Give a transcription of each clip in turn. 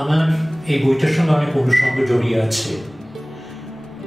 আমার এই বইটার সঙ্গে অনেক অনুষঙ্গ জড়িয়ে আছে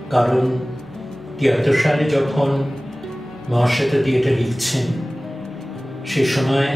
কারণ তিয়াত্তর সালে যখন মহাশ্বেতা দিয়ে এটা লিখছেন সে সময়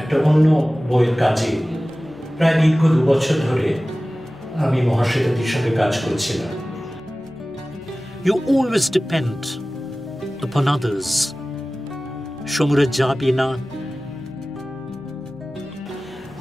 একটা অন্য বইয়ের কাজে প্রায় দীর্ঘ দু বছর ধরে আমি মহাশ্বেতাদির সঙ্গে কাজ করছিলাম You always depend upon others. Shomura Jabina,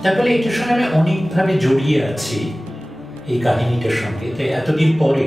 তারপরে এটার সঙ্গে আমি অনেকভাবে জড়িয়ে আছি এই কাহিনীটার সঙ্গে। তাই এতদিন পরে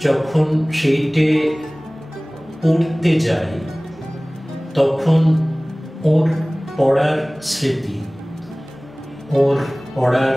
যখন সেইটে পড়তে যাই, তখন ওর পড়ার স্মৃতি, ওর পড়ার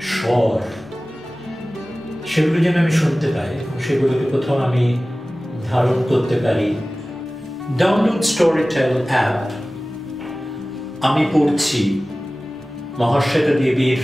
স্বর, সেগুলো যেন আমি শুনতে পাই সেগুলোকে প্রথম আমি ধারণ করতে পারি। ডাউনলোড স্টোরি অ্যাপ আমি পড়ছি। মহাশ্বেতা দেবীর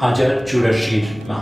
হাজার চুরাশির মা।